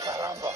caramba.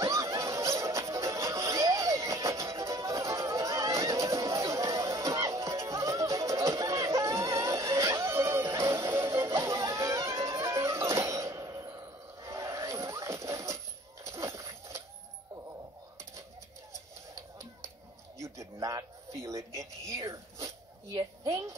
Sorry, You did not feel it in here. You think?